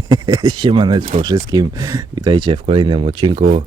Siemaneczko wszystkim, witajcie w kolejnym odcinku.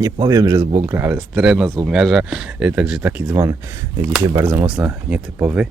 Nie powiem, że z bunkra, ale z terenu, z umiarza, Y, także taki dzwon dzisiaj bardzo mocno nietypowy.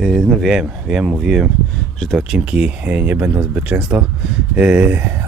Y, No wiem, wiem, mówiłem, że te odcinki y, nie będą zbyt często,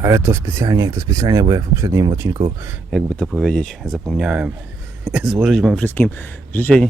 ale to specjalnie, to specjalnie, bo ja w poprzednim odcinku, jakby to powiedzieć, zapomniałem złożyć Wam wszystkim życzeń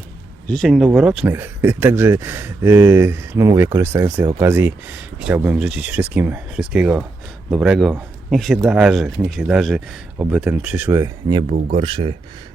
życzeń noworocznych. Także, yy, no mówię, korzystając z tej okazji, chciałbym życzyć wszystkim wszystkiego dobrego. Niech się darzy, niech się darzy, oby ten przyszły nie był gorszy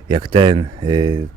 jak ten. Yy,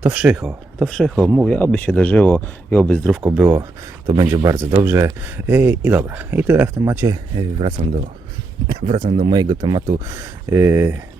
to wszycho, to wszycho, mówię, oby się darzyło i oby zdrówko było, to będzie bardzo dobrze. Yy, I dobra, i tyle w temacie. Wracam do, wracam do mojego tematu.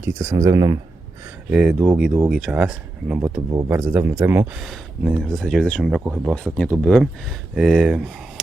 Ci, co są ze mną y, długi, długi czas, no bo to było bardzo dawno temu. Y, W zasadzie w zeszłym roku chyba ostatnio tu byłem. Y,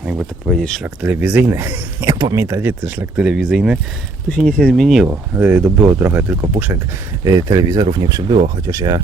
Jakby to powiedzieć, szlak telewizyjny. Nie pamiętacie ten szlak telewizyjny? Tu się nic nie zmieniło. Y, To było trochę tylko puszek y, telewizorów nie przybyło, chociaż ja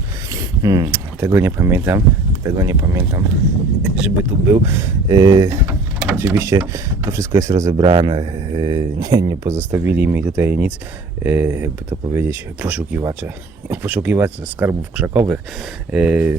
hmm, tego nie pamiętam. Tego nie pamiętam, żeby tu był. Y, Oczywiście to wszystko jest rozebrane. Yy, Nie, nie pozostawili mi tutaj nic, yy, jakby to powiedzieć, poszukiwacze. Poszukiwacze skarbów krzakowych. Yy,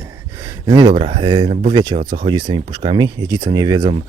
No i dobra, no bo wiecie o co chodzi z tymi puszkami. Ci co nie wiedzą,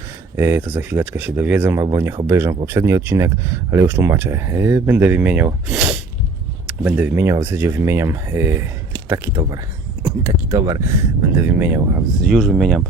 to za chwileczkę się dowiedzą, albo niech obejrzą poprzedni odcinek, ale już tłumaczę. Będę wymieniał, będę wymieniał, w zasadzie wymieniam taki towar. Taki towar będę wymieniał, a już wymieniam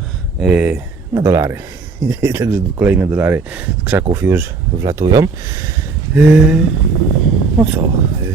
na dolary. Także kolejne dolary z krzaków już wlatują. Yy, No co?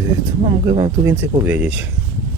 Yy, Co mogę Wam tu więcej powiedzieć?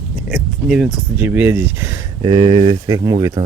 Nie wiem, co chcecie wiedzieć. Yy, Tak jak mówię, to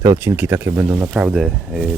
te odcinki takie będą naprawdę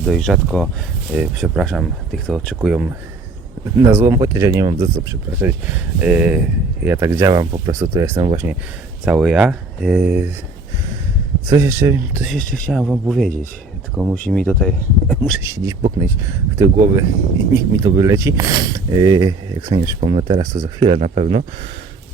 dość rzadko. Przepraszam tych, co oczekują na złom, chociaż ja nie mam za co przepraszać. Ja tak działam, po prostu to jestem właśnie cały ja. Coś jeszcze, coś jeszcze chciałem Wam powiedzieć, tylko musi mi tutaj, muszę się dziś puknąć w tył głowy niech mi to wyleci. Yy, jak sobie nie przypomnę teraz, to za chwilę na pewno.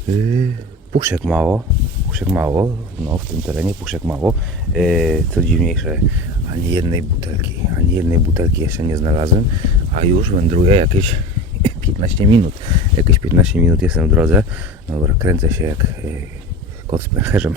Yy, puszek mało, puszek mało, no w tym terenie puszek mało. Yy, co dziwniejsze, ani jednej butelki, ani jednej butelki jeszcze nie znalazłem, a już wędruję jakieś 15 minut. Jakieś 15 minut jestem w drodze. Dobra, kręcę się jak kot z pęcherzem.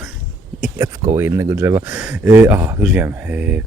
w koło jednego drzewa. Yy, a, już wiem. Yy,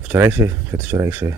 wczorajszy, przedwczorajszy,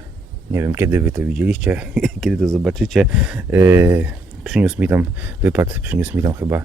nie wiem kiedy wy to widzieliście, kiedy to zobaczycie, yy, przyniósł mi tam, wypad przyniósł mi tam chyba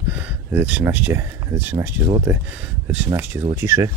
ze 13, ze 13 zł, ze 13 złociszy.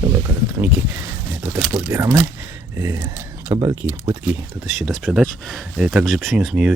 Kawałek elektroniki yy, to też pozbieramy. Yy, kabelki, płytki to też się da sprzedać. Yy, także przyniósł mi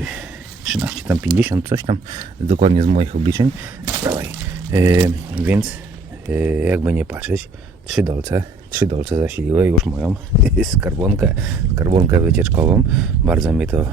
13 tam 50, coś tam, dokładnie z moich obliczeń. Dawaj. Więc jakby nie patrzeć, trzy dolce, trzy dolce zasiliły już moją skarbonkę, skarbonkę wycieczkową. Bardzo mnie to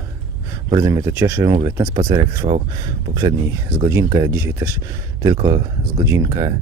bardzo mnie to cieszy. Mówię, ten spacerek trwał poprzedni z godzinkę, dzisiaj też tylko z godzinkę.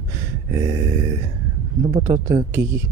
Yy, no bo to taki,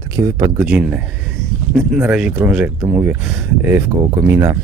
taki wypad godzinny. Na razie krążę, jak to mówię, yy, w koło komina.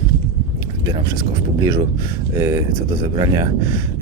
Zbieram wszystko w pobliżu, yy, co do zebrania.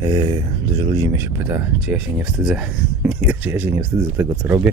Yy, dużo ludzi mnie się pyta, czy ja się nie wstydzę, czy ja się nie wstydzę tego, co robię.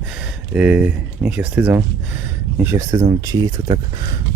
Yy, niech się wstydzą, niech się wstydzą ci, co tak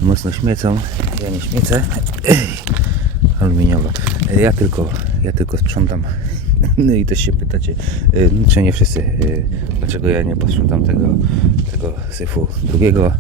mocno śmiecą. Ja nie śmiecę. Aluminiowa. Ja tylko, ja tylko sprzątam. No i też się pytacie, yy, czy nie wszyscy, yy, dlaczego ja nie posprzątam tego, tego syfu drugiego,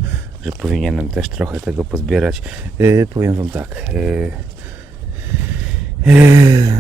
że powinienem też trochę tego pozbierać. Yy, powiem Wam tak.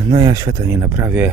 No ja świata nie naprawię.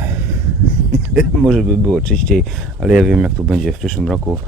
Może by było czyściej, ale ja wiem jak tu będzie w przyszłym roku.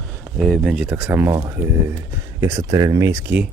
Będzie tak samo. Jest to teren miejski.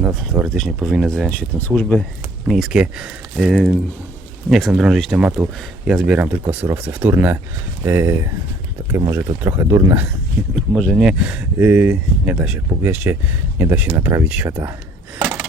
No teoretycznie powinny zająć się tym służby miejskie. Nie chcę drążyć tematu. Ja zbieram tylko surowce wtórne. Yy, takie może to trochę durne, może nie. Yy, nie da się, powiedzcie, nie da się naprawić świata.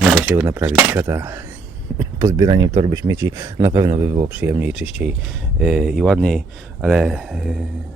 Nie da się naprawić świata pozbieraniem torby śmieci. Na pewno by było przyjemniej, czyściej yy, i ładniej, ale yy,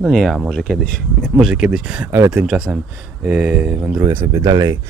no nie ja, może kiedyś, może kiedyś, ale tymczasem yy, wędruję sobie dalej.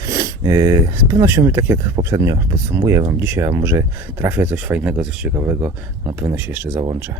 Yy, z pewnością, tak jak poprzednio podsumuję Wam dzisiaj, a może trafię coś fajnego, coś ciekawego, na pewno się jeszcze załączę.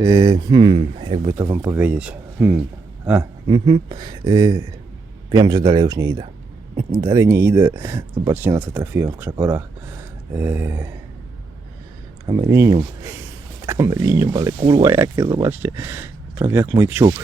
Yy, hmm, jakby to Wam powiedzieć. Hmm, a, mhm. Yy, wiem, że dalej już nie idę. dalej nie idę. Zobaczcie na co trafiłem w krzakorach. Yy, Amelinium. Amelinium, ale kurwa jakie, zobaczcie. Prawie jak mój kciuk.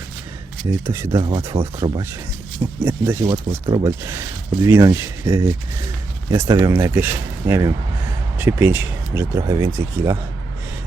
Y, To się da łatwo oskrobać. da się łatwo skrobać, odwinąć. Y, Ja stawiam na jakieś, nie wiem, 3-5, że trochę więcej kila.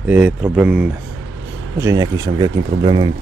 Y, Problemem, może nie jakimś tam wielkim problemem,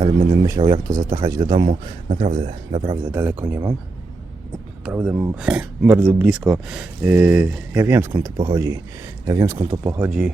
ale będę myślał jak to zatachać do domu. Naprawdę, naprawdę daleko nie mam. Naprawdę bardzo blisko. Ja wiem skąd to pochodzi. Ja wiem skąd to pochodzi.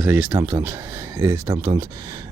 Zasadzie stamtąd. y, Stamtąd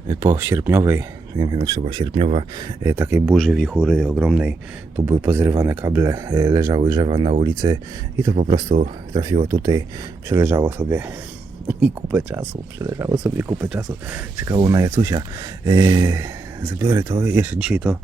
y, po sierpniowej, nie wiem, czy była sierpniowa, y, takiej burzy, wichury ogromnej. Tu były pozrywane kable, leżały drzewa na ulicy i to po prostu trafiło tutaj, przeleżało sobie i kupę czasu, przeleżało sobie kupę czasu, czekało na Jacusia. Zabiorę to, jeszcze dzisiaj to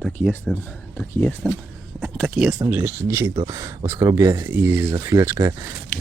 taki jestem, taki jestem, taki jestem, że jeszcze dzisiaj to oskrobię i za chwileczkę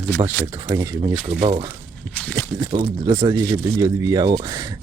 zobaczcie jak to fajnie się będzie skrobało. To w zasadzie się będzie odbijało.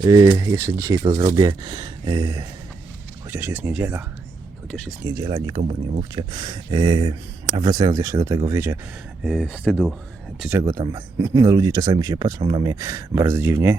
Yy, jeszcze dzisiaj to zrobię, yy, chociaż jest niedziela. Chociaż jest niedziela, nikomu nie mówcie. Yy, a wracając jeszcze do tego, wiecie, wstydu czy czego tam. No ludzie czasami się patrzą na mnie bardzo dziwnie.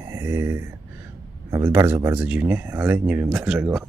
Nawet bardzo, bardzo dziwnie, ale nie wiem dlaczego.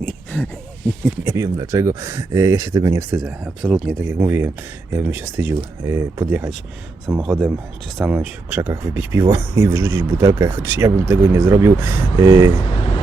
nie wiem dlaczego. Yy, Ja się tego nie wstydzę. Absolutnie, tak jak mówiłem, ja bym się wstydził yy, podjechać samochodem, czy stanąć w krzakach, wypić piwo i wyrzucić butelkę, chociaż ja bym tego nie zrobił. Yy,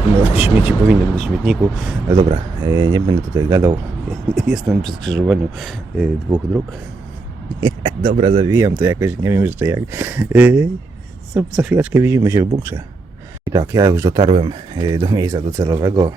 No, śmieci powinny być w śmietniku. Ale dobra, nie będę tutaj gadał. Jestem przy skrzyżowaniu dwóch dróg. Dobra, zawijam to jakoś, nie wiem jeszcze jak. Za, chwileczkę widzimy się w bunkrze. I tak, ja już dotarłem do miejsca docelowego.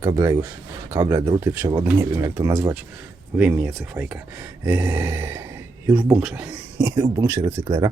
Kable już, kable, druty, przewody, nie wiem jak to nazwać. Wyjmij Jacek fajkę. Yy, już w bunkrze. w bunkrze recyklera.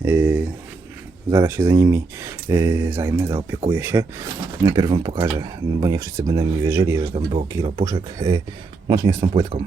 Yy, zaraz się za nimi yy, zajmę, zaopiekuję się. Najpierw wam pokażę, bo nie wszyscy będą mi wierzyli, że tam było kilo puszek. Yy, łącznie z tą płytką.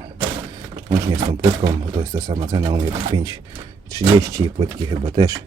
Łącznie z tą płytką, bo to jest ta sama cena, po 5,30, płytki chyba też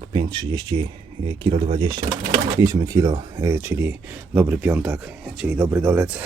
po 5,30 y, kilo 20 liczmy kilo, y, czyli dobry piątak, czyli dobry dolec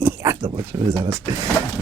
ja zobaczymy zaraz.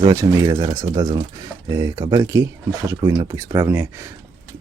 Zobaczymy ile zaraz oddadzą y, kabelki. Myślę, że powinno pójść sprawnie.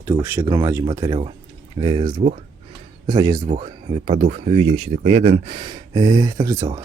Tu już się gromadzi materiał y, z dwóch. W zasadzie z dwóch wypadów, wy widzieliście tylko jeden. Y, także co?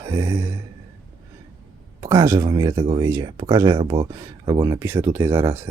Pokażę wam ile tego wyjdzie. Pokażę albo, albo napiszę tutaj zaraz.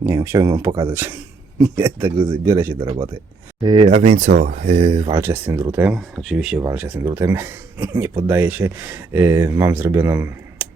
Nie wiem, chciałbym wam pokazać. Także biorę się do roboty. Yy, a więc co? Yy, walczę z tym drutem. Oczywiście walczę z tym drutem. nie poddaję się. Yy, mam zrobioną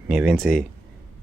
mniej więcej.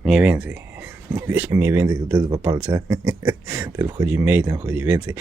Mniej więcej. Wiecie, mniej więcej to te dwa palce. ten wchodzi mniej, ten wchodzi więcej.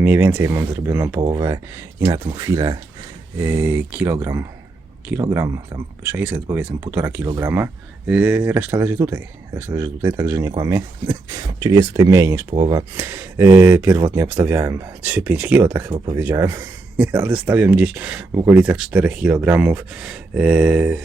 Mniej więcej mam zrobioną połowę i na tą chwilę kilogram kilogram, tam 600 powiedzmy, 1,5 kilograma. Yy, reszta leży tutaj. Reszta leży tutaj, także nie kłamie. Czyli jest tutaj mniej niż połowa. Yy, pierwotnie obstawiałem 3-5 kilo, tak chyba powiedziałem. Ale stawiam gdzieś w okolicach 4 kg. Yy,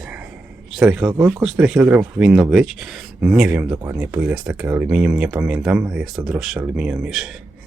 4, około 4 kg powinno być. Nie wiem dokładnie po ile jest takie aluminium, nie pamiętam. Jest to droższe aluminium niż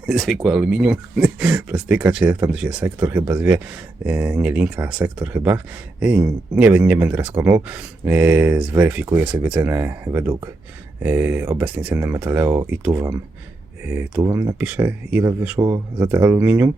zwykłe aluminium, plastyka, czy jak tam to się sektor chyba zwie, e, nie linka, sektor chyba. E, Nie, nie będę teraz kłamał. E, Zweryfikuję sobie cenę według obecnej ceny Metaleo i tu wam, tu wam napiszę ile wyszło za te aluminium.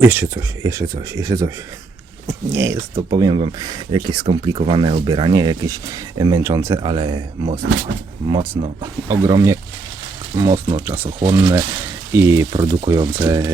Jeszcze coś, jeszcze coś, jeszcze coś. Nie jest to, powiem Wam, jakieś skomplikowane obieranie, jakieś męczące, ale mocno, mocno, ogromnie, mocno czasochłonne i produkujące e,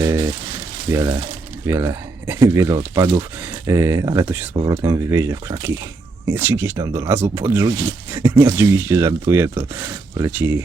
wiele, wiele, wiele odpadów, e, ale to się z powrotem wywiezie w krzaki. Czy gdzieś tam do lasu podrzuci. Nie oczywiście żartuję, to poleci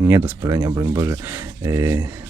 e, nie do spalenia, broń Boże,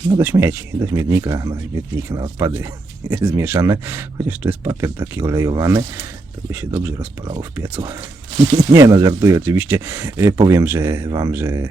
no do śmieci, do śmietnika, na śmietnik, na odpady zmieszane. Chociaż to jest papier taki olejowany, to by się dobrze rozpalało w piecu. nie no, żartuję oczywiście. Powiem, że Wam, że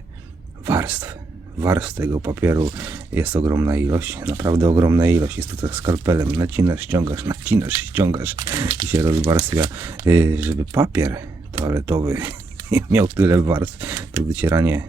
warstw, warstw tego papieru jest ogromna ilość, naprawdę ogromna ilość. Jest to tak skalpelem, nacinasz, ściągasz, nacinasz, ściągasz i się rozwarstwia, y, żeby papier toaletowy miał tyle warstw, to wycieranie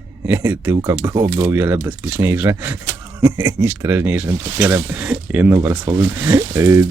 tyłka byłoby o wiele bezpieczniejsze niż teraźniejszym papierem jednowarstwowym. Y,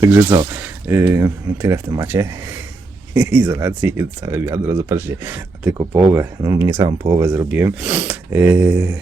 Także co, y, tyle w temacie izolacji, całe wiadro, zobaczcie, tylko połowę, no nie całą połowę zrobiłem. Yy,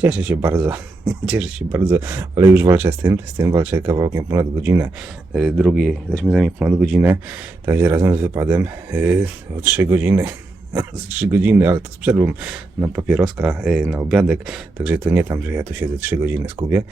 cieszę się bardzo, Cieszę się bardzo, ale już walczę z tym. Z tym walczę kawałkiem ponad godzinę. Y, Drugi weźmie za ponad godzinę. Także razem z wypadem y, o 3 godziny. Z 3 godziny, ale to z przerwą na papieroska y, na obiadek. Także to nie tam, że ja tu siedzę 3 godziny skubię.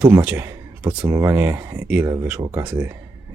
Tu macie podsumowanie, ile wyszło kasy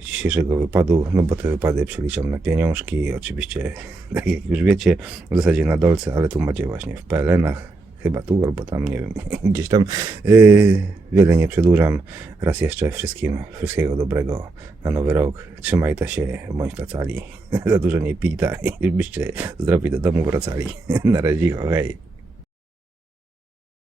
dzisiejszego wypadu, no bo te wypady przeliczam na pieniążki, oczywiście, tak jak już wiecie, w zasadzie na dolce, ale tu macie właśnie w PLN-ach, chyba tu albo tam, nie wiem, gdzieś tam. Yy, wiele nie przedłużam. Raz jeszcze wszystkim wszystkiego dobrego na nowy rok. Trzymajcie się, bądź na cali. Za dużo nie pita i byście zdrowi do domu wracali. na razie, hej.